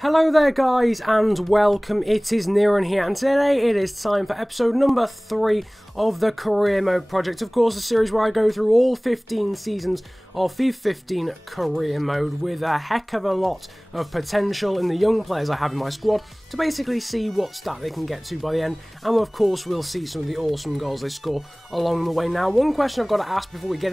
Hello there guys and welcome, it is Niran here and today it is time for episode number 3 of the Career Mode Project. Of course a series where I go through all 15 seasons of FIFA 15 Career Mode with a heck of a lot of potential in the young players I have in my squad to basically see what stat they can get to by the end and of course we'll see some of the awesome goals they score along the way. Now one question I've got to ask before we get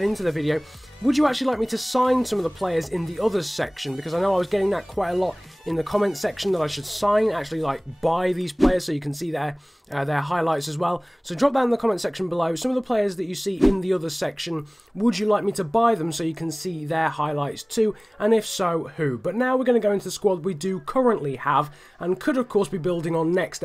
into the video, would you actually like me to sign some of the players in the others section because I know I was getting that quite a lot in the comment section that I should sign, actually like buy these players so you can see their uh, their highlights as well. So drop down in the comment section below some of the players that you see in the other section. Would you like me to buy them so you can see their highlights too? And if so, who? But now we're going to go into the squad we do currently have and could of course be building on next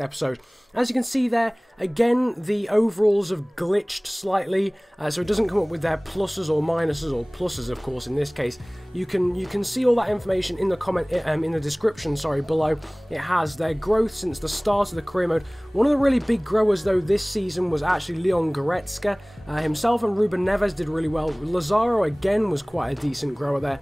episode. As you can see there, again the overalls have glitched slightly uh, so it doesn't come up with their pluses or minuses or pluses of course in this case. You can you can see all that information in the comment um, in the description sorry below. It has their growth since the start of the career mode. One of the really big growers though this season was actually Leon Goretzka. Uh, himself and Ruben Neves did really well. Lazaro again was quite a decent grower there.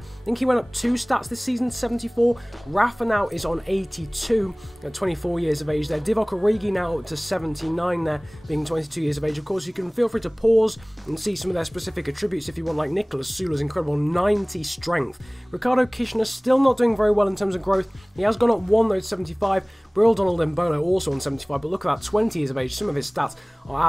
I think he went up two stats this season, 74. Rafa now is on 82 at 24 years of age there. Divock Origi now up to 79 there, being 22 years of age. Of course, you can feel free to pause and see some of their specific attributes if you want, like Nicholas Sule's incredible 90 strength. Ricardo Kishna still not doing very well in terms of growth. He has gone up one though to 75. Breel Donald Embolo also on 75, but look at that, 20 years of age. Some of his stats are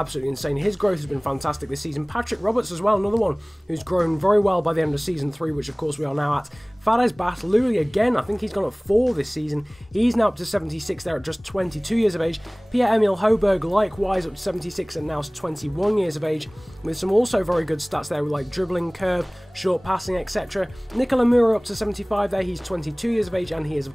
absolutely insane. His growth has been fantastic this season. Patrick Roberts as well, another one who's grown very well by the end of season 3, which of course we are now at. Fares Bahlouli again, I think he's gone up 4 this season. He's now up to 76 there at just 22 years of age. Pierre-Emile Hojbjerg likewise up to 76 and now 21 years of age, with some also very good stats there with like dribbling, curve, short passing, etc. Nicola Murru up to 75 there, he's 22 years of age and he is of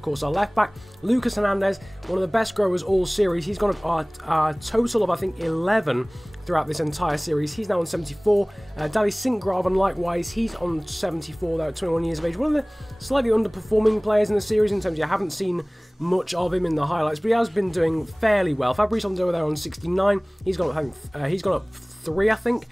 course our left back. Lucas Hernandez, one of the best growers all series, he's gone up uh, a, total of I think 11 throughout this entire series. He's now on 74. Uh, Daley Sinkgraven, likewise, he's on 74 there at 21 years of age. One of the slightly underperforming players in the series in terms of you haven't seen much of him in the highlights, but he has been doing fairly well. Fabrice Ondoa there on 69. He's gone up, uh, he's gone up three, I think.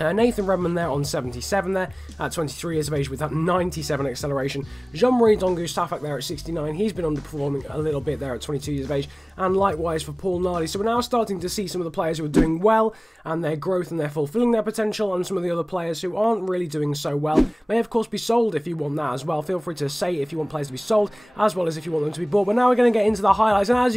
Uh, Nathan Redmond there on 77 there, at 23 years of age with that 97 acceleration. Jean-Marie Dongu Safak there at 69, he's been underperforming a little bit there at 22 years of age, and likewise for Paul Nardi. So we're now starting to see some of the players who are doing well, and their growth and they're fulfilling their potential, and some of the other players who aren't really doing so well may of course be sold if you want that as well. Feel free to say if you want players to be sold, as well as if you want them to be bought. But now we're going to get into the highlights, and as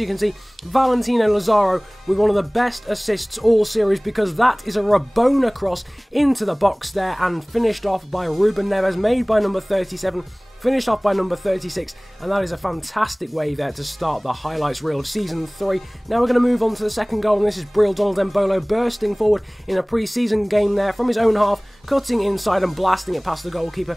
you can see, Valentino Lazaro with one of the best assists all series, because that is a Rabona cross into the box there and finished off by Ruben Neves, made by number 37 finished off by number 36, and that is a fantastic way there to start the highlights reel of Season 3. Now we're going to move on to the second goal, and this is Breel Donald Embolo bursting forward in a pre-season game there from his own half, cutting inside and blasting it past the goalkeeper.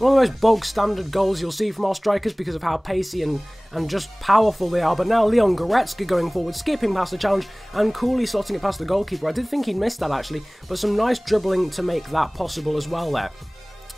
One of the most bog standard goals you'll see from our strikers because of how pacey and, and just powerful they are. But now Leon Goretzka going forward, skipping past the challenge and coolly slotting it past the goalkeeper. I did think he'd missed that actually, but some nice dribbling to make that possible as well there.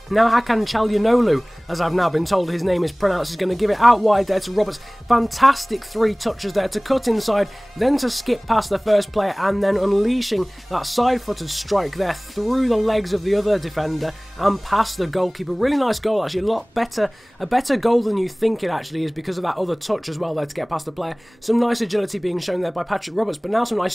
Now Hakan Calhanoglu, as I've now been told his name is pronounced, is going to give it out wide there to Roberts. Fantastic three touches there to cut inside, then to skip past the first player and then unleashing that side-footed strike there through the legs of the other defender and past the goalkeeper. Really nice goal actually, a lot better, a better goal than you think it actually is because of that other touch as well there to get past the player. Some nice agility being shown there by Patrick Roberts, but now some nice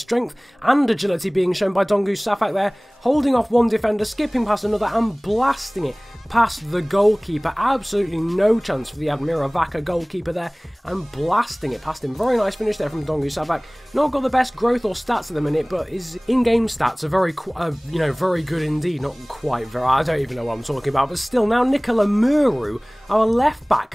strength and agility being shown by Dongu Safak there, holding off one defender, skipping past another and blasting it past the goalkeeper. Absolutely no chance for the Admira Wacker goalkeeper there and blasting it past him. Very nice finish there from Dongu Safak. Not got the best growth or stats at the minute, but his in-game stats are very, uh, you know, very good indeed. Not quite very, I don't even know what I'm talking about, but still now Nicola Murru, our left back,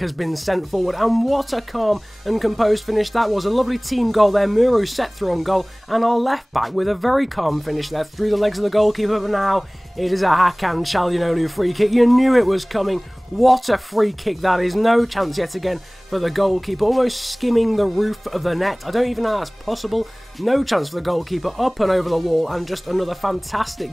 has been sent forward and what a calm and composed finish that was. A lovely team goal there. Murru set through on goal and our left back with a very calm finish there through the legs of the goalkeeper, but now it is a Hakan Calhanoglu free kick. You knew it was coming. What a free kick that is. No chance yet again for the goalkeeper. Almost skimming the roof of the net. I don't even know how that's possible. No chance for the goalkeeper. Up and over the wall. And just another fantastic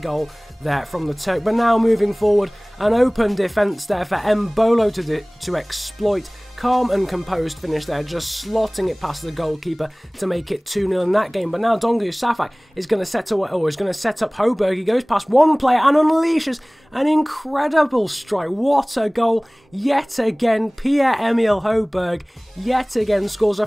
goal there from the Turk. But now moving forward. An open defence there for Embolo to, to exploit calm and composed finish there, just slotting it past the goalkeeper to make it 2-0 in that game. But now Dongu Safak is going to set away, or is going to set up Hojbjerg. He goes past one player and unleashes an incredible strike. What a goal! Yet again, Pierre-Emile Hojbjerg yet again scores a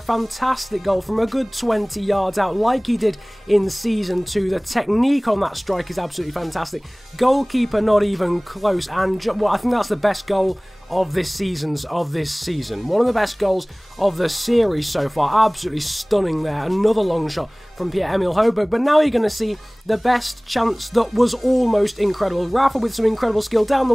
fantastic goal from a good 20 yards out, like he did in Season 2. The technique on that strike is absolutely fantastic. Goalkeeper not even close, and well, I think that's the best goal of this season's of this season. One of the best goals of the series so far. Absolutely stunning there. Another long shot from Pierre-Emile Hojbjerg. But now you're going to see the best chance that was almost incredible. Rafa with some incredible skill down the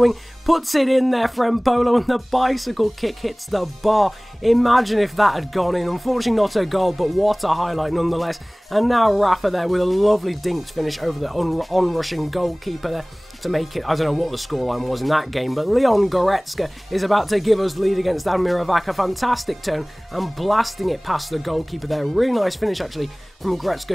wing puts it in there for Embolo and the bicycle kick hits the bar. Imagine if that had gone in. Unfortunately not a goal, but what a highlight nonetheless. And now Rafa there with a lovely dinked finish over the on-rushing goalkeeper there to make it. I don't know what the scoreline was in that game, but Leon Goretzka is about to give us lead against Admirovac. A fantastic turn and blasting it past the goalkeeper there. Really nice finish actually from Goretzka,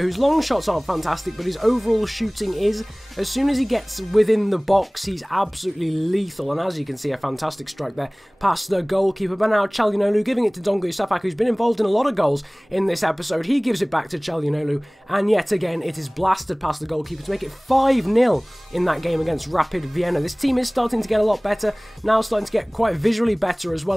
whose long shots aren't fantastic, but his overall shooting is. As soon as he gets within the box, he's absolutely lethal. And as you can see, a fantastic strike there past the goalkeeper. But now Calhanoglu giving it to Dongu Safak, who's been involved in a lot of goals in this episode. He gives it back to Calhanoglu, and yet again, it is blasted past the goalkeeper to make it 5-0 in that game against Rapid Vienna. This team is starting to get a lot better, now starting to get quite visually better as well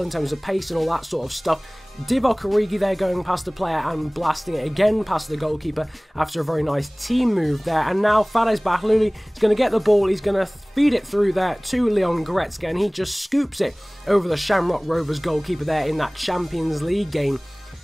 in terms of pace and all that sort of stuff. Divock Origi there going past the player and blasting it again past the goalkeeper after a very nice team move there. And now Fares Bahlouli is going to get the ball. He's going to feed it through there to Leon Goretzka and he just scoops it over the Shamrock Rovers goalkeeper there in that Champions League game.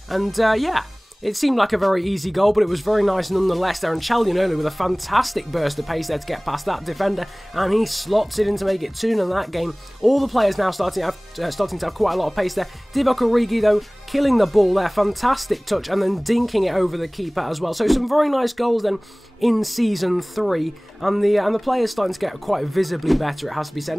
And uh, yeah, it seemed like a very easy goal, but it was very nice nonetheless there. And Calhanoglu with a fantastic burst of pace there to get past that defender, and he slots it in to make it 2 in that game. All the players now starting to have, uh, starting to have quite a lot of pace there. Divock Origi, though, killing the ball there, fantastic touch, and then dinking it over the keeper as well. So some very nice goals then in Season 3, and the, and the players starting to get quite visibly better, it has to be said.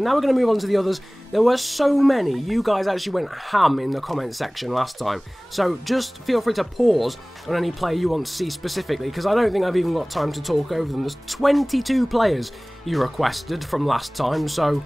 Now we're going to move on to the others. There were so many. You guys actually went ham in the comment section last time, so just feel free to pause on any player you want to see specifically, because I don't think I've even got time to talk over them. There's 22 players you requested from last time, so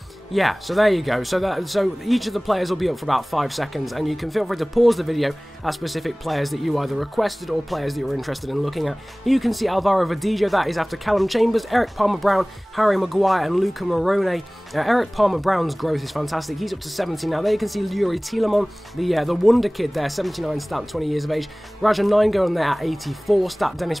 yeah, so there you go. So that so each of the players will be up for about five seconds, and you can feel free to pause the video at specific players that you either requested or players that you're interested in looking at. You can see Alvaro Verdejo, that is after Callum Chambers, Eric Palmer-Brown, Harry Maguire, and Luca Marrone. Uh, Eric Palmer-Brown's growth is fantastic. He's up to 70 now. There you can see Youri Tielemans, the uh, the wonder kid there, 79 stat, 20 years of age. Radja Nainggolan there at 84 stat. Dennis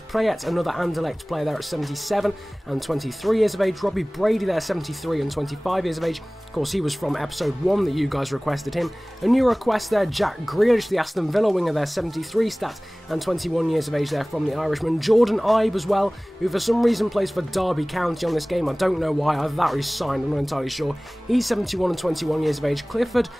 Praet, another Anderlecht player there at 77 and 23 years of age. Robbie Brady there, 73 and 25 years of age. Of course, he was from episode 1 that you guys requested him. A new request there, Jack Grealish, the Aston Villa winger there, 73 stats and 21 years of age there from the Irishman. Jordan Ibe as well, who for some reason plays for Derby County on this game. I don't know why, either that or he's signed, I'm not entirely sure. He's 71 and 21 years of age. Clifford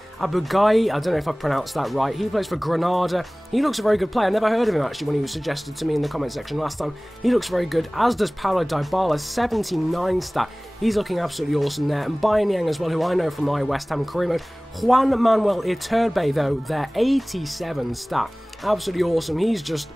Abugai, I don't know if I pronounced that right. He plays for Granada. He looks a very good player. I never heard of him actually when he was suggested to me in the comment section last time. He looks very good, as does Paulo Dybala, 79 stat. He's looking absolutely awesome there. And Bayern As well, who I know from my West Ham career mode. Juan Manuel Iturbe, though, their 87 stat. Absolutely awesome. He's just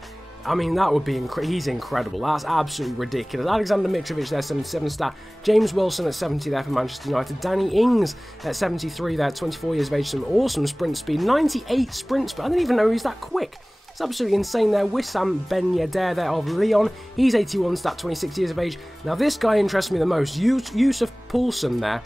I mean, that would be inc he's incredible. That's absolutely ridiculous. Alexander Mitrovic there, 77 stat. James Wilson at 70 there for Manchester United. Danny Ings at 73 there, 24 years of age. Some awesome sprint speed. 98 sprint speed. I didn't even know he's that quick. It's absolutely insane there. Wissam Ben Yedder there of Lyon. He's 81 stat, 26 years of age. Now, this guy interests me the most. Yussuf Poulsen there.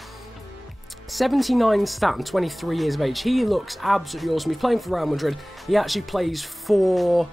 79 stat and 23 years of age. He looks absolutely awesome. He's playing for Real Madrid. He actually plays for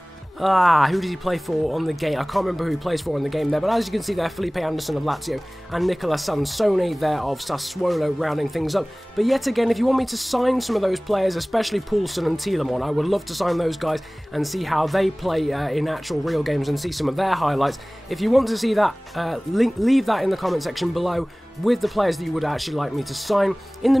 Ah, who did he play for on the game? I can't remember who he plays for on the game there, but as you can see there, Felipe Anderson of Lazio and Nicola Sansone there of Sassuolo rounding things up. But yet again, if you want me to sign some of those players, especially Poulsen and Tielemans, I would love to sign those guys and see how they play uh, in actual real games and see some of their highlights. If you want to see that, uh, link, leave that in the comment section below with the players that you would actually like me to sign. In the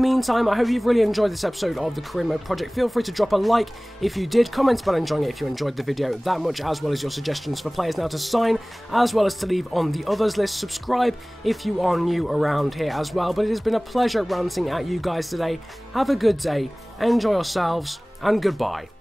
meantime, I hope you've really enjoyed this episode of the Career Mode Project. Feel free to drop a like if you did, comment about enjoying it if you enjoyed the video that much, as well as your suggestions for players now to sign, as well as to leave on the others list. Subscribe if you are new around here as well. But it has been a pleasure ranting at you guys today. Have a good day, enjoy yourselves, and goodbye.